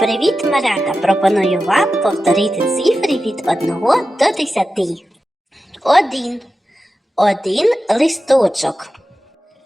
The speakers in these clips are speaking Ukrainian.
Привіт, малята! Пропоную вам повторити цифри від 1 до 10. Один. Один листочок.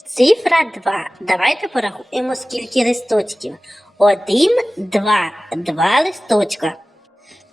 Цифра 2. Давайте порахуємо, скільки листочків. Один, два, два листочка.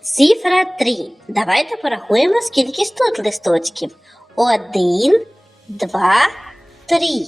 Цифра 3. Давайте порахуємо, скільки тут листочків. Один, два, три.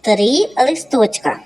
Три листочка.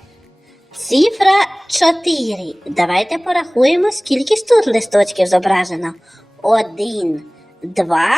Цифра 4. Давайте порахуємо, скільки ж тут листочків зображено. Один, два,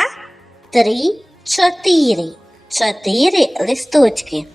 три, чотири. Чотири листочки.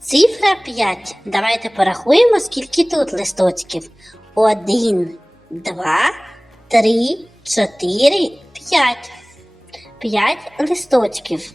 Цифра 5. Давайте порахуємо, скільки тут листочків. Один, два, три, чотири, п'ять. П'ять листочків.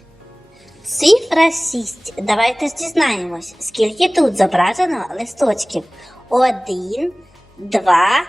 Цифра 6. Давайте дізнаємось, скільки тут зображено листочків. Один, два,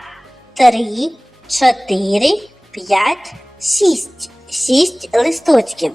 три, чотири, п'ять, шість. Шість листочків.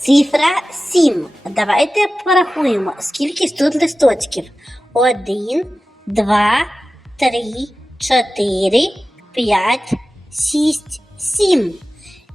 Цифра 7. Давайте порахуємо, скільки тут листочків. Один, два, три, чотири, п'ять, шість, сім.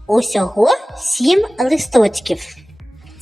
Усього сім листочків.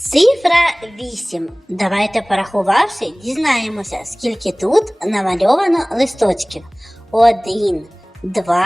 Цифра 8. Давайте порахувавши, дізнаємося, скільки тут намальовано листочків. Один, два,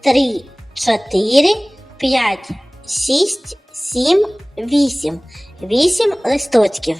три, чотири, п'ять, шість, сім, вісім. Вісім листочків.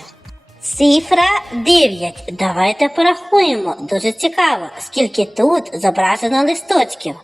Цифра 9. Давайте порахуємо. Дуже цікаво, скільки тут зображено листочків.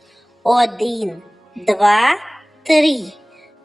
Один, два, три,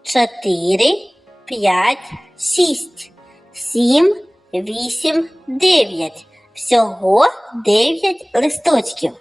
чотири, п'ять, шість, сім, вісім, дев'ять. Всього дев'ять листочків.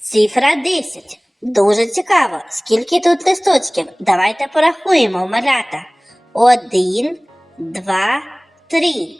Цифра 10. Дуже цікаво, скільки тут листочків. Давайте порахуємо, малята. Один, два, три,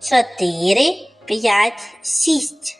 чотири, п'ять, шість,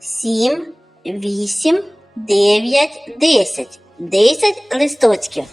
сім, вісім, дев'ять, десять. Десять листочків.